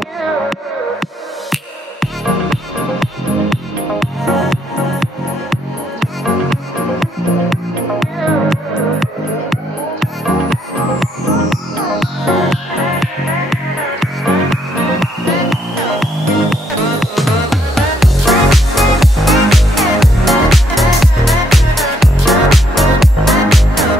Yeah.